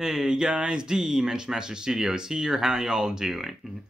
Hey guys, Dimension Master Studios here. How y'all doing?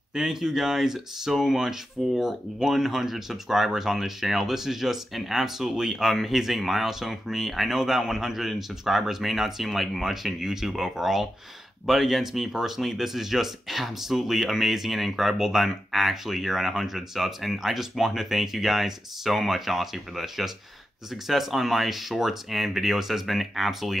Thank you guys so much for 100 subscribers on this channel. This is just an absolutely amazing milestone for me. I know that 100 subscribers may not seem like much in YouTube overall, but against me personally, this is just absolutely amazing and incredible that I'm actually here at 100 subs. And I just want to thank you guys so much, honestly, for this. Just the success on my shorts and videos has been absolutely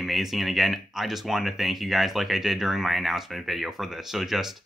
amazing. And again, I just wanted to thank you guys like I did during my announcement video for this. So just,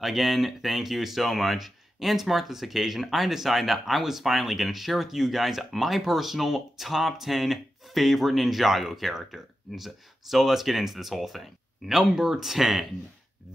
again, thank you so much. And to mark this occasion, I decided that I was finally going to share with you guys my personal top 10 favorite Ninjago character. So let's get into this whole thing. Number 10,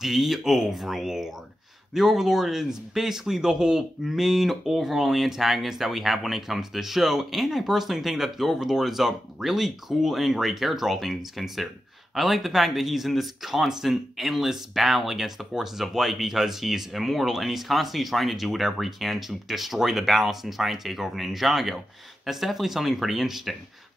The Overlord. The Overlord is basically the whole main overall antagonist that we have when it comes to the show, and I personally think that the Overlord is a really cool and great character, all things considered. I like the fact that he's in this constant, endless battle against the forces of light because he's immortal and he's constantly trying to do whatever he can to destroy the balance and try and take over Ninjago. That's definitely something pretty interesting.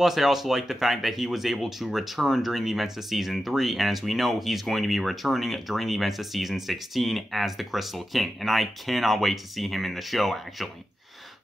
Plus, I also like the fact that he was able to return during the events of Season 3, and as we know, he's going to be returning during the events of Season 16 as the Crystal King, and I cannot wait to see him in the show, actually.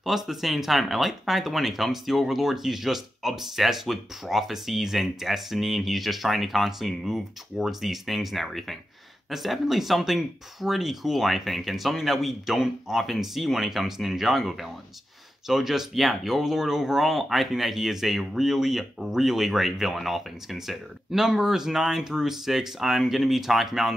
Plus, at the same time, I like the fact that when it comes to the Overlord, he's just obsessed with prophecies and destiny, and he's just trying to constantly move towards these things and everything. That's definitely something pretty cool, I think, and something that we don't often see when it comes to Ninjago villains. So just, yeah, the Overlord overall, I think that he is a really, really great villain, all things considered. Numbers 9 through 6, I'm going to be talking about in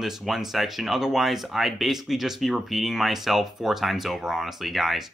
this one section. Otherwise, I'd basically just be repeating myself four times over, honestly, guys.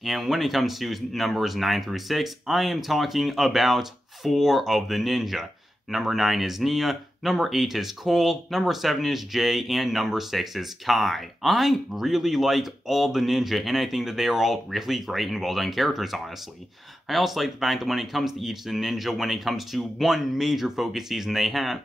And when it comes to numbers 9 through 6, I am talking about four of the ninja. Number 9 is Nya, number 8 is Cole, number 7 is Jay, and number 6 is Kai. I really like all the ninja, and I think that they are all really great and well done characters, honestly. I also like the fact that when it comes to each of the ninja, when it comes to one major focus season they have,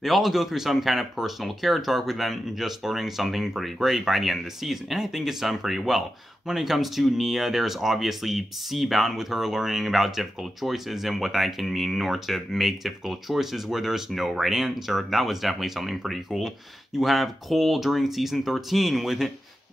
they all go through some kind of personal character arc with them just learning something pretty great by the end of the season, and I think it's done pretty well. When it comes to Nya, there's obviously Seabound with her learning about difficult choices and what that can mean in order to make difficult choices where there's no right answer. That was definitely something pretty cool. You have Cole during season 13 with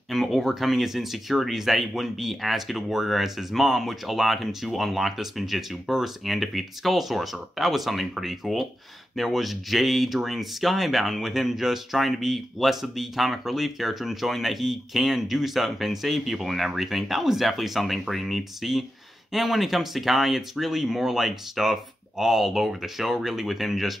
him overcoming his insecurities that he wouldn't be as good a warrior as his mom, which allowed him to unlock the Spinjitzu Burst and defeat the Skull Sorcerer. That was something pretty cool. There was Jay during Skybound, with him just trying to be less of the comic relief character and showing that he can do stuff and save people and everything. That was definitely something pretty neat to see. And when it comes to Kai, it's really more like stuff all over the show, really, with him just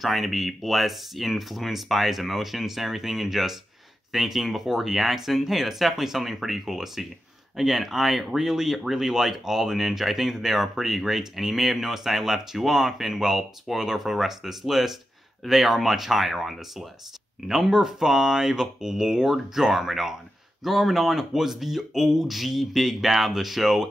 trying to be less influenced by his emotions and everything and just thinking before he acts, and hey, that's definitely something pretty cool to see. Again, I really, really like all the ninja. I think that they are pretty great, and you may have noticed I left two off, and well, spoiler for the rest of this list, they are much higher on this list. Number 5, Lord Garmadon. Garmadon was the OG big bad of the show,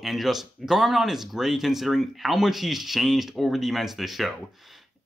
and just, Garmadon is great considering how much he's changed over the events of the show.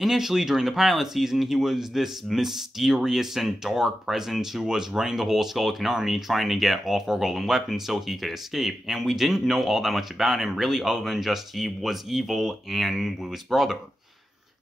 Initially, during the pilot season, he was this mysterious and dark presence who was running the whole Skulkin army trying to get all four golden weapons so he could escape, and we didn't know all that much about him, really, other than just he was evil and Wu's brother.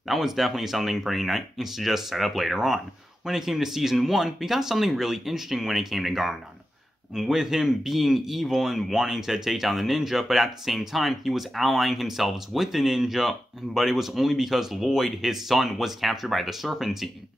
That was definitely something pretty nice to just set up later on. When it came to Season 1, we got something really interesting when it came to Garmadon with him being evil and wanting to take down the ninja, but at the same time, he was allying himself with the ninja, but it was only because Lloyd, his son, was captured by the Serpentine.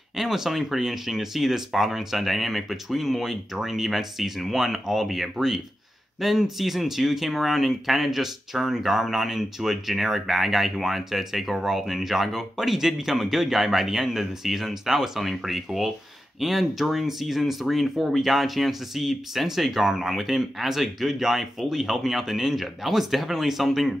And it was something pretty interesting to see this father and son dynamic between Lloyd during the events of Season 1, albeit brief. Then Season 2 came around and kind of just turned Garmadon into a generic bad guy who wanted to take over all of Ninjago, but he did become a good guy by the end of the season, so that was something pretty cool. And during seasons 3 and 4, we got a chance to see Sensei Garmadon with him as a good guy fully helping out the ninja. That was definitely something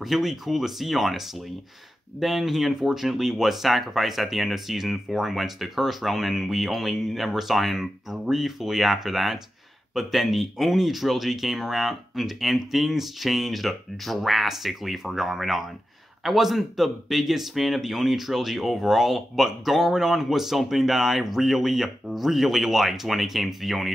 really cool to see, honestly. Then he unfortunately was sacrificed at the end of season 4 and went to the Curse Realm, and we only ever saw him briefly after that. But then the Oni trilogy came around, and, and things changed drastically for Garmadon. I wasn't the biggest fan of the Oni trilogy overall, but Garmadon was something that I really, really liked when it came to the Oni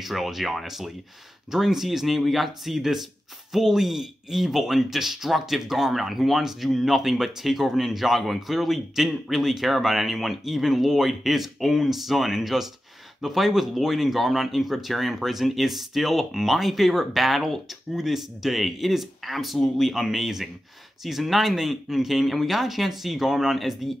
trilogy, honestly. During Season 8, we got to see this fully evil and destructive Garmadon who wants to do nothing but take over Ninjago and clearly didn't really care about anyone, even Lloyd, his own son, and just the fight with Lloyd and Garmadon in Kryptarium Prison is still my favorite battle to this day. It is absolutely amazing. Season 9 then came, and we got a chance to see Garmadon as the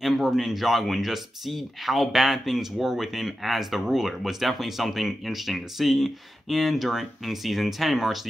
Emperor of Ninjago and just see how bad things were with him as the ruler. It was definitely something interesting to see. And during Season 10, March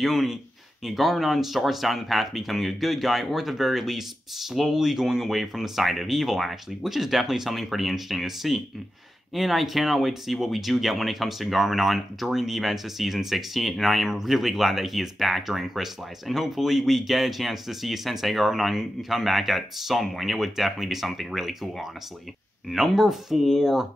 the Oni, Garmadon starts down the path of becoming a good guy, or at the very least, slowly going away from the side of evil, actually, which is definitely something pretty interesting to see and I cannot wait to see what we do get when it comes to Garmadon during the events of Season 16, and I am really glad that he is back during Crystalized, and hopefully we get a chance to see Sensei Garmadon come back at some point. It would definitely be something really cool, honestly. Number 4,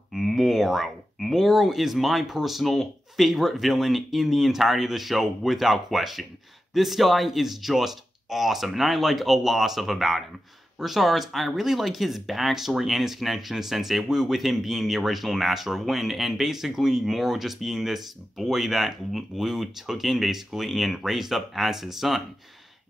Morro. Morro is my personal favorite villain in the entirety of the show, without question. This guy is just awesome, and I like a lot of about him. For starters, I really like his backstory and his connection to Sensei Wu with him being the original Master of Wind and basically Morro just being this boy that Wu took in basically and raised up as his son.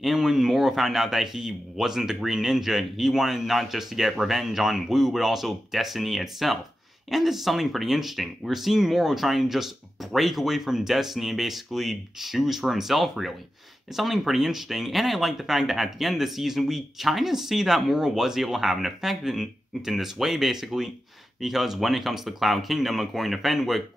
And when Morro found out that he wasn't the Green Ninja, he wanted not just to get revenge on Wu, but also Destiny itself. And this is something pretty interesting. We're seeing Morro trying to just break away from Destiny and basically choose for himself, really It's something pretty interesting, and I like the fact that at the end of the season, we kind of see that Morro was able to have an effect in, in this way, basically, because when it comes to the Cloud Kingdom, according to Fenwick,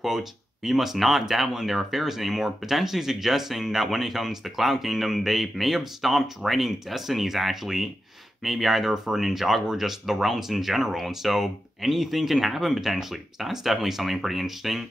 quote, we must not dabble in their affairs anymore, potentially suggesting that when it comes to the Cloud Kingdom, they may have stopped writing destinies, actually, maybe either for Ninjago or just the realms in general, and so anything can happen potentially. So that's definitely something pretty interesting.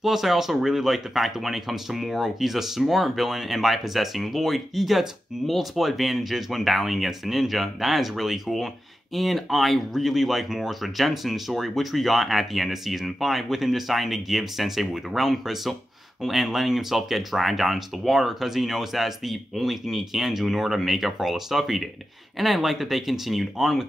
Plus, I also really like the fact that when it comes to Morro, he's a smart villain, and by possessing Lloyd, he gets multiple advantages when battling against the ninja. That is really cool. And I really like Morro's redemption story, which we got at the end of Season 5, with him deciding to give Sensei Wu the Realm Crystal, and letting himself get dragged down into the water because he knows that's the only thing he can do in order to make up for all the stuff he did. And I like that they continued on with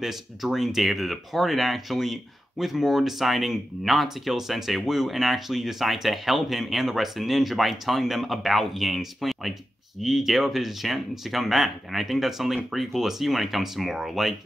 this during Day of the Departed, actually, with Morro deciding not to kill Sensei Wu and actually decide to help him and the rest of the ninja by telling them about Yang's plan. Like, he gave up his chance to come back, and I think that's something pretty cool to see when it comes to Morro. Like,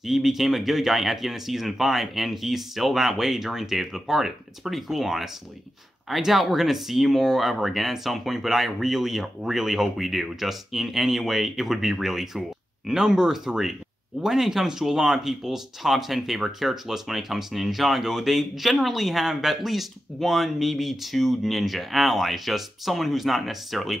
he became a good guy at the end of Season 5, and he's still that way during Day of the Departed. It's pretty cool, honestly. I doubt we're going to see Morro ever again at some point, but I really, really hope we do. Just in any way, it would be really cool. Number 3 when it comes to a lot of people's top 10 favorite character lists when it comes to Ninjago, they generally have at least one, maybe two ninja allies, just someone who's not necessarily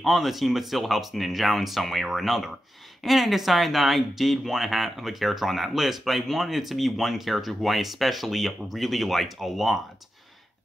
on the team but still helps the ninja in some way or another. And I decided that I did want to have a character on that list, but I wanted it to be one character who I especially really liked a lot.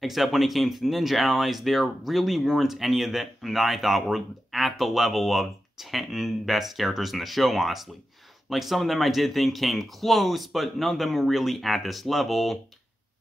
Except when it came to the ninja allies, there really weren't any of them that I thought were at the level of 10 best characters in the show, honestly. Like some of them I did think came close, but none of them were really at this level,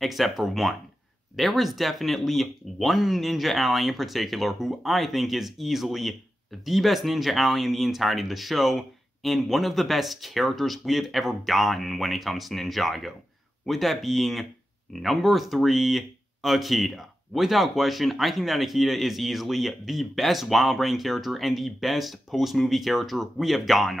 except for one. There was definitely one ninja ally in particular who I think is easily the best ninja ally in the entirety of the show, and one of the best characters we have ever gotten when it comes to Ninjago. With that being number three, Akita. Without question, I think that Akita is easily the best Wild Brain character and the best post-movie character we have gotten,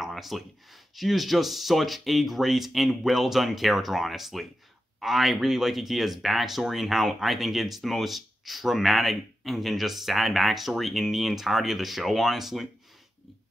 honestly. She is just such a great and well done character, honestly. I really like Akita's backstory and how I think it's the most traumatic and just sad backstory in the entirety of the show, honestly.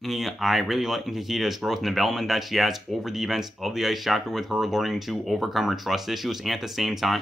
I really like Akita's growth and development that she has over the events of the Ice Chapter with her learning to overcome her trust issues and at the same time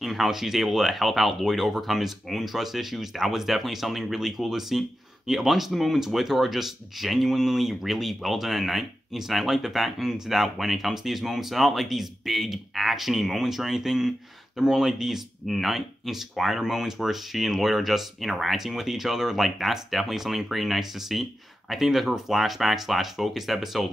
and how she's able to help out Lloyd overcome his own trust issues. That was definitely something really cool to see. Yeah, a bunch of the moments with her are just genuinely really well done at night. And I like the fact that when it comes to these moments, they're not like these big actiony moments or anything. They're more like these nice, quieter moments where she and Lloyd are just interacting with each other. Like that's definitely something pretty nice to see. I think that her flashback slash focused episode,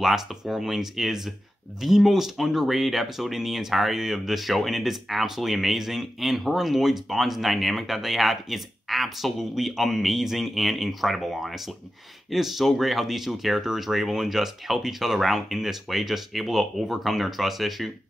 Last the Formlings, is the most underrated episode in the entirety of the show, and it is absolutely amazing. And her and Lloyd's bonds and dynamic that they have is absolutely amazing and incredible, honestly. It is so great how these two characters were able to just help each other out in this way, just able to overcome their trust issues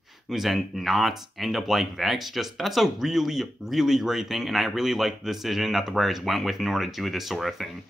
and not end up like Vex. Just that's a really, really great thing, and I really like the decision that the writers went with in order to do this sort of thing.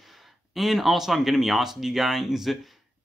And also, I'm gonna be honest with you guys.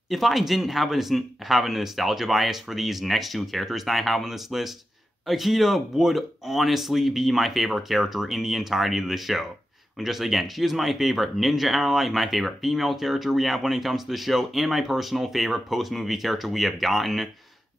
If I didn't have a, have a nostalgia bias for these next two characters that I have on this list, Akita would honestly be my favorite character in the entirety of the show. And just again, she is my favorite ninja ally, my favorite female character we have when it comes to the show, and my personal favorite post-movie character we have gotten.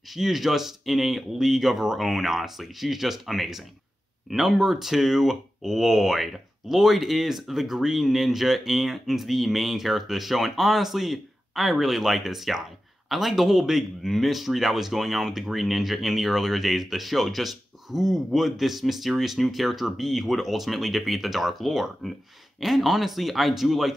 She is just in a league of her own, honestly. She's just amazing. Number two, Lloyd. Lloyd is the Green Ninja and the main character of the show, and honestly, I really like this guy. I like the whole big mystery that was going on with the Green Ninja in the earlier days of the show. Just who would this mysterious new character be who would ultimately defeat the Dark Lord? And honestly, I do like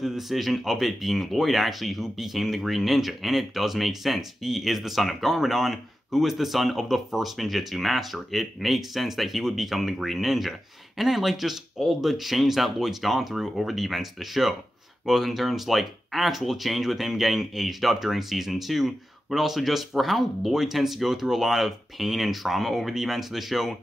the decision of it being Lloyd actually who became the Green Ninja, and it does make sense. He is the son of Garmadon, who is the son of the first Spinjitzu Master. It makes sense that he would become the Green Ninja. And I like just all the change that Lloyd's gone through over the events of the show both in terms like actual change with him getting aged up during season 2, but also just for how Lloyd tends to go through a lot of pain and trauma over the events of the show.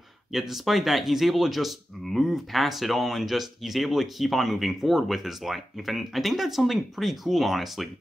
Yet despite that, he's able to just move past it all and just he's able to keep on moving forward with his life. And I think that's something pretty cool, honestly.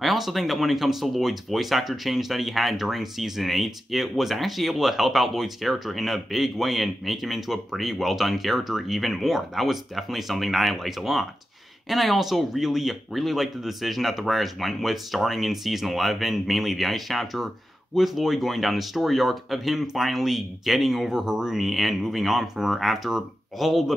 I also think that when it comes to Lloyd's voice actor change that he had during season 8, it was actually able to help out Lloyd's character in a big way and make him into a pretty well done character even more. That was definitely something that I liked a lot. And I also really, really like the decision that the writers went with starting in season 11, mainly the Ice chapter, with Lloyd going down the story arc of him finally getting over Harumi and moving on from her after all the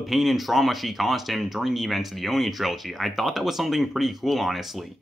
pain and trauma she caused him during the events of the Oni trilogy. I thought that was something pretty cool, honestly.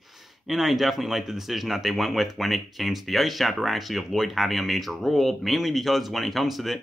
And I definitely like the decision that they went with when it came to the Ice chapter, actually, of Lloyd having a major role, mainly because when it comes to the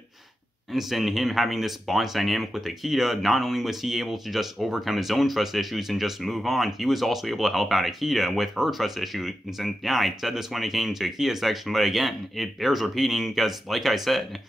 and him having this bond dynamic with Akita, not only was he able to just overcome his own trust issues and just move on, he was also able to help out Akita with her trust issues. And yeah, I said this when it came to Akita's section, but again, it bears repeating because, like I said,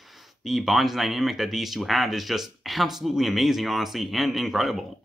the bond dynamic that these two have is just absolutely amazing, honestly, and incredible.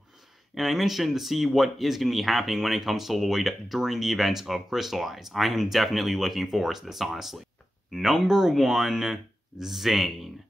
And I mentioned to see what is going to be happening when it comes to Lloyd during the events of Crystalized. I am definitely looking forward to this, honestly. Number one, Zane.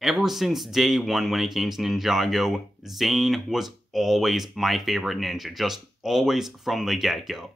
Ever since day one when it came to Ninjago, Zane was always my favorite ninja, just always from the get-go.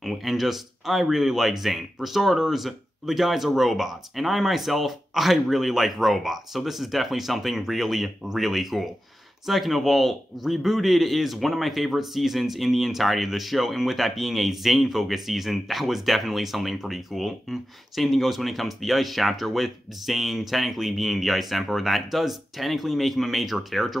And just, I really like Zane. For starters, the guys are robots, and I myself, I really like robots, so this is definitely something really, really cool. Second of all, Rebooted is one of my favorite seasons in the entirety of the show, and with that being a Zane-focused season, that was definitely something pretty cool. Hmm. Same thing goes when it comes to the Ice chapter, with Zane technically being the Ice Emperor, that does technically make him a major character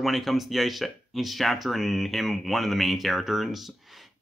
when it comes to the Ice, Ice chapter, and him one of the main characters.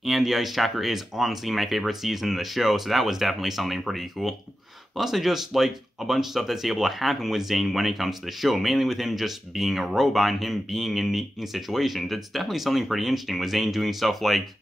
And the Ice chapter is honestly my favorite season in the show, so that was definitely something pretty cool. Plus, I just like a bunch of stuff that's able to happen with Zane when it comes to the show, mainly with him just being a robot and him being in the in situations. It's definitely something pretty interesting with Zane doing stuff like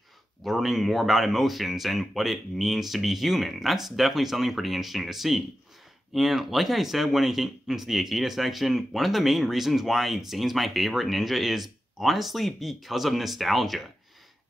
learning more about emotions and what it means to be human. That's definitely something pretty interesting to see. And like I said when it came into the Akita section, one of the main reasons why Zane's my favorite ninja is honestly because of nostalgia.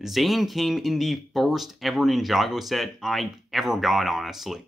Zane came in the first ever Ninjago set I ever got, honestly.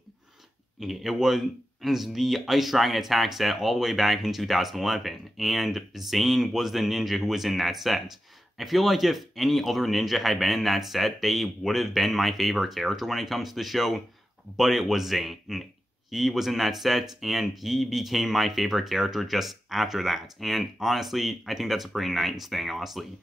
It was the Ice Dragon attack set all the way back in 2011, and Zane was the ninja who was in that set. I feel like if any other ninja had been in that set, they would have been my favorite character when it comes to the show, but it was Zane. He was in that set, and he became my favorite character just after that. And honestly, I think that's a pretty nice thing, honestly.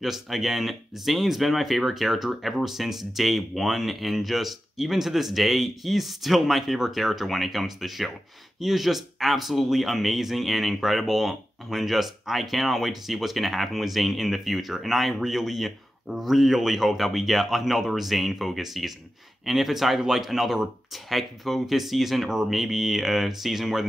Just again, Zane's been my favorite character ever since day one, and just even to this day, he's still my favorite character when it comes to the show. He is just absolutely amazing and incredible, and just I cannot wait to see what's going to happen with Zane in the future. And I really, really hope that we get another Zane focused season. And if it's either like another tech focused season or maybe a season where the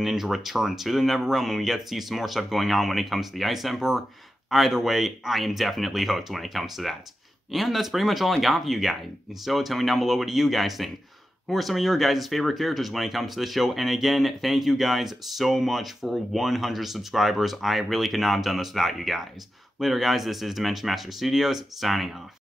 ninja return to the Never-Realm and we get to see some more stuff going on when it comes to the Ice Emperor, Either way, I am definitely hooked when it comes to that. And that's pretty much all I got for you guys. So tell me down below what do you guys think? Who are some of your guys' favorite characters when it comes to the show? And again, thank you guys so much for 100 subscribers. I really could not have done this without you guys. Later, guys, this is Dimension Master Studios signing off.